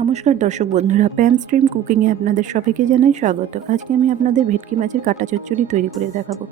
নমস্কার দর্শক বন্ধুরা প্যাম স্ট্রিম কুকিংয়ে আপনাদের সবাইকে জানাই স্বাগত। আজকে আমি আপনাদের ভেটকি মাছের কাটা চচ্চড়ি তৈরি করে দেখাবো।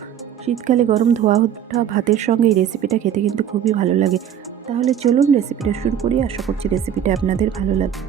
শীতকালে গরম ধোয়া ওঠা ভাতের সঙ্গে এই রেসিপিটা খেতে কিন্তু খুবই ভালো লাগে। তাহলে চলুন রেসিপিটা শুরু করি, আশা করছি রেসিপিটা আপনাদের ভালো লাগবে।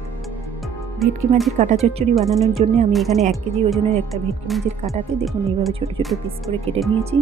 ভেটকি মাছের কাটা চচ্চড়ি বানানোর জন্য আমি এখানে এক কেজি ওজনের একটা ভেটকি মাছের কাটাকে দেখুন, এইভাবে ছোটো ছোটো পিস করে কেটে নিয়েছি।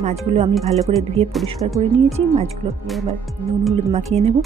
মাছগুলো আমি ভালো করে ধুয়ে পরিষ্কার করে নিয়েছি। মাছগুলোকে আবার নুন, হলুদ মাখিয়ে নেব।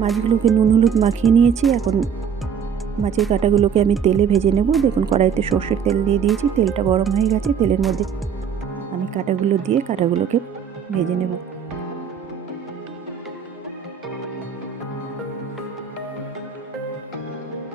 মাছগুলোকে নুন, হলুদ মাখিয়ে নিয়েছি। এখন মাছের কাঁটাগুলোকে আমি তেলে ভেজে নেব। দেখুন, কড়াইতে সর্ষের তেল দিয়ে দিয়েছি। তেলটা গরম হয়ে গেছে। তেলের মধ্যে আমি কাঁটাগুলো দিয়ে কাঁটাগুলোকে ভেজে নেব।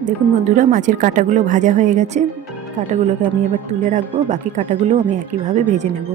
দেখুন বন্ধুরা, মাছের কাঁটাগুলো ভাজা হয়ে গেছে। কাঁটাগুলোকে আমি এবার তুলে রাখব। বাকি কাঁটাগুলো আমি একইভাবে ভেজে নেব।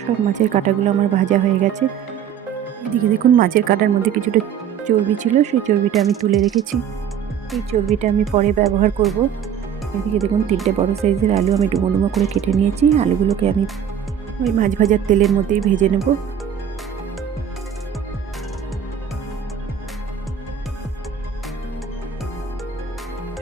সব মাছের কাঁটাগুলো আমার ভাজা হয়ে গেছে। এদিকে দেখুন, মাছের কাটার মধ্যে কিছুটা চর্বি ছিল, সেই চর্বিটা আমি তুলে রেখেছি। এই চর্বিটা আমি পরে ব্যবহার করব। এদিকে দেখুন, তিনটে বড় সাইজের আলু আমি ডুমো ডুমো করে কেটে নিয়েছি। আলুগুলোকে আমি ওই মাছ ভাজার তেলের মধ্যেই ভেজে নেব।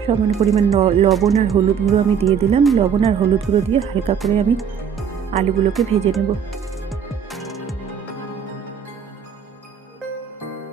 সমান পরিমাণ লবণ আর হলুদ গুঁড়ো আমি দিয়ে দিলাম। লবণ আর হলুদ গুঁড়ো দিয়ে হালকা করে আমি আলুগুলোকে ভেজে নেব।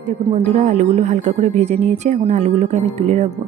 দেখুন বন্ধুরা, আলুগুলো হালকা করে ভেজে নিয়েছে। এখন আলুগুলোকে আমি তুলে রাখব।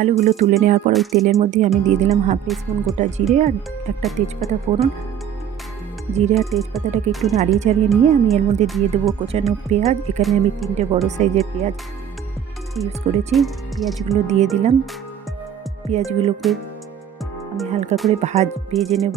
আলুগুলো তুলে নেওয়ার পর ওই তেলের মধ্যে আমি দিয়ে দিলাম হাফ স্পুন গোটা জিরে আর একটা তেজপাতা ফোড়ন। জিরে আর তেজপাতাটাকে একটু নাড়িয়ে ছাড়িয়ে নিয়ে আমি এর মধ্যে দিয়ে দেবো কোচানো পেঁয়াজ। এখানে আমি তিনটে বড় সাইজের পেঁয়াজ ইউজ করেছি। পেঁয়াজগুলো দিয়ে দিলাম। পেঁয়াজগুলোকে আমি হালকা করে ভাজ, ভেজে নেব।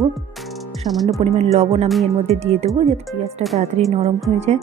সামান্য পরিমাণ লবণ আমি এর মধ্যে দিয়ে দেবো যাতে পেঁয়াজটা তাড়াতাড়ি নরম হয়ে যায়।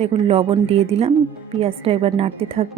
দেখুন, লবণ দিয়ে দিলাম, পেঁয়াজটা এবার নাড়তে থাকব,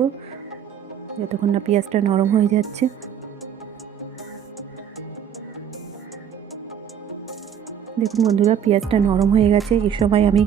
যতক্ষণ না পেঁয়াজটা নরম হয়ে যাচ্ছে। দেখুন বন্ধুরা, পেঁয়াজটা নরম হয়ে গেছে। এই সময় আমি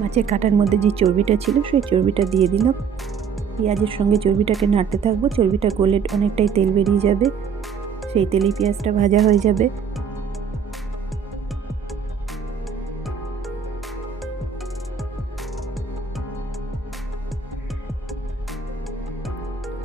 মাছের কাটার মধ্যে যে চর্বিটা ছিল, সেই চর্বিটা দিয়ে দিলাম। পেঁয়াজের সঙ্গে চর্বিটাকে নাড়তে থাকব। চর্বিটা গলে অনেকটাই তেল বেরিয়ে যাবে। সেই তেলেই পেঁয়াজটা ভাজা হয়ে যাবে।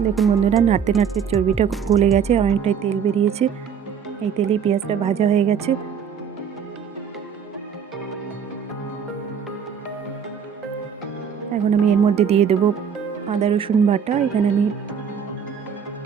দেখুন বন্ধুরা, নাড়তে নাড়তে চর্বিটা গলে গেছে, অনেকটাই তেল বেরিয়েছে। এই তেলেই পেঁয়াজটা ভাজা হয়ে গেছে। এখন আমি এর মধ্যে দিয়ে দেবো আদা রসুন বাটা, এখানে আমি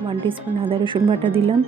ওয়ান টিস্পুন আদা রসুন বাটা দিলাম।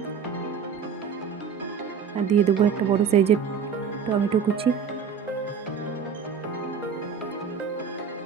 আর দিয়ে দেবো একটা বড় সাইজের টমেটো কুচি।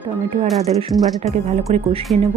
টমেটো আর আদা রসুন বাটাটাকে ভালো করে কষিয়ে নেব।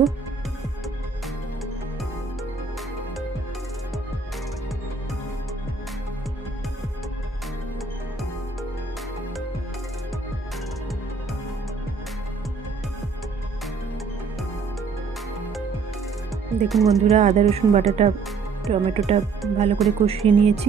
দেখুন বন্ধুরা, আদা, রসুন, বাটাটা, টমেটোটা ভালো করে কষিয়ে নিয়েছি।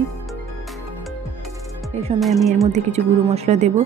এই সময় আমি এর মধ্যে কিছু গুঁড়ো মশলা দেব।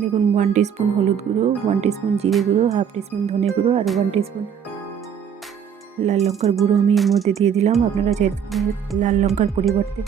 দেখুন ওয়ান টিস্পুন হলুদ গুঁড়ো ওয়ান টিস্পুন জিরে গুঁড়ো হাফ টিস্পুন ধনে গুঁড়ো, আর ওয়ান টিস্পুন লাল লঙ্কার গুঁড়ো আমি এর মধ্যে দিয়ে দিলাম। আপনারা লাল লঙ্কার পরিবর্তে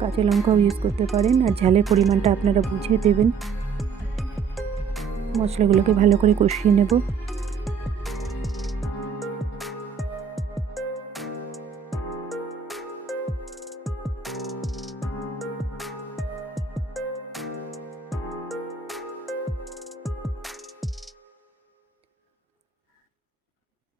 কাঁচা লঙ্কাও ইউজ করতে পারেন, আর ঝালের পরিমাণটা আপনারা বুঝে দেবেন। মশলাগুলোকে ভালো করে কষিয়ে নেব।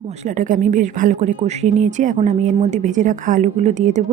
মশলাটাকে আমি বেশ ভালো করে কষিয়ে নিয়েছি। এখন আমি এর মধ্যে ভেজে রাখা আলুগুলো দিয়ে দেব।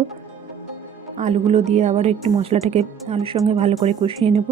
আলুগুলো দিয়ে আবার একটু মশলাটাকে আলুর সঙ্গে ভালো করে কষিয়ে নেব।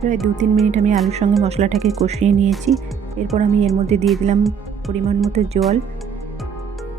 প্রায় দু তিন মিনিট আমি আলুর সঙ্গে মশলাটাকে কষিয়ে নিয়েছি। এরপর আমি এর মধ্যে দিয়ে দিলাম পরিমাণ মতো জল।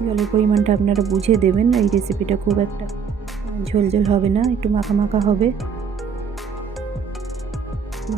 জলের পরিমাণটা আপনারা বুঝে দেবেন, এই রেসিপিটা খুব একটা ঝোল ঝোল হবে না, একটু মাখা মাখা হবে।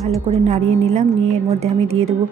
ভালো করে নাড়িয়ে নিলাম, নিয়ে এর মধ্যে আমি দিয়ে দেবো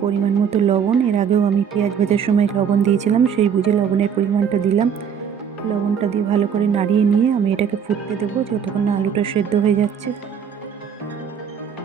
পরিমাণ মতো লবণ। এর আগেও আমি পেঁয়াজ ভাজার সময় লবণ দিয়েছিলাম, সেই বুঝে লবণের পরিমাণটা দিলাম। লবণটা দিয়ে ভালো করে নাড়িয়ে নিয়ে আমি এটাকে ফুটতে দেবো, যতক্ষণ না আলুটা সেদ্ধ হয়ে যাচ্ছে।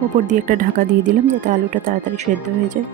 ওপর দিয়ে একটা ঢাকা দিয়ে দিলাম যাতে আলুটা তাড়াতাড়ি সেদ্ধ হয়ে যায়।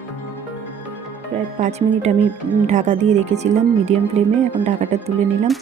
প্রায় পাঁচ মিনিট আমি ঢাকা দিয়ে রেখেছিলাম মিডিয়াম ফ্লেমে, এখন ঢাকাটা তুলে নিলাম।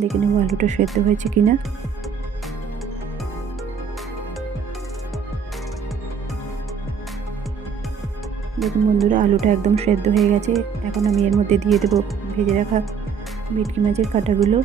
দেখে নেব আলুটা সেদ্ধ হয়েছে কি না দেখুন বন্ধুরা, আলুটা একদম সেদ্ধ হয়ে গেছে। এখন আমি এর মধ্যে দিয়ে দেবো ভেজে রাখা ভেটকি মাছের কাঁটাগুলো।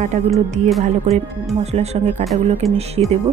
কাঁটাগুলো দিয়ে ভালো করে মশলার সঙ্গে কাঁটাগুলোকে মিশিয়ে দেব।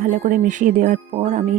ভালো করে মিশিয়ে দেওয়ার পর আমি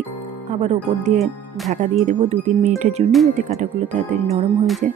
আবার ওপর দিয়ে ঢাকা দিয়ে দেবো দু তিন মিনিটের জন্য, যাতে কাঁটাগুলো তাড়াতাড়ি নরম হয়ে যায়।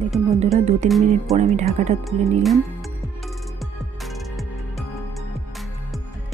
দেখুন বন্ধুরা দু তিন মিনিট পর আমি ঢাকাটা তুলে নিলাম।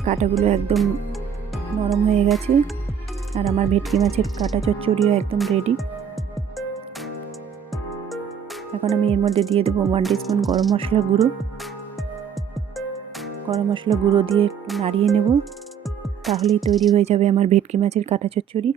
কাঁটাগুলো একদম নরম হয়ে গেছে। আর আমার ভেটকি মাছের কাটা চচ্চড়িও একদম রেডি এখন আমি এর মধ্যে দিয়ে দেবো ওয়ান টিস্পুন গরম মশলা গুঁড়ো। গরম মশলা গুঁড়ো দিয়ে একটু নাড়িয়ে নেব, তাহলেই তৈরি হয়ে যাবে আমার ভেটকি মাছের কাটা চচ্চড়ি।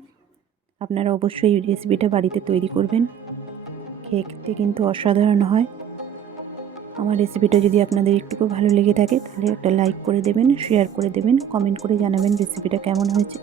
আপনারা অবশ্যই রেসিপিটা বাড়িতে তৈরি করবেন। খেতে কিন্তু অসাধারণ হয়। আমার রেসিপিটা যদি আপনাদের একটুকু ভালো লেগে থাকে, তাহলে একটা লাইক করে দেবেন শেয়ার করে দেবেন কমেন্ট করে জানাবেন রেসিপিটা কেমন হয়েছে।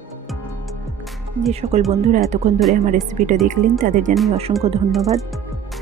যে সকল বন্ধুরা এতক্ষণ ধরে আমার রেসিপিটা দেখলেন, তাদের জানাই অসংখ্য ধন্যবাদ।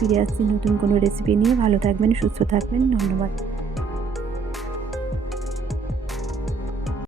ফিরে আসছি নতুন কোনো রেসিপি নিয়ে। ভালো থাকবেন, সুস্থ থাকবেন। ধন্যবাদ।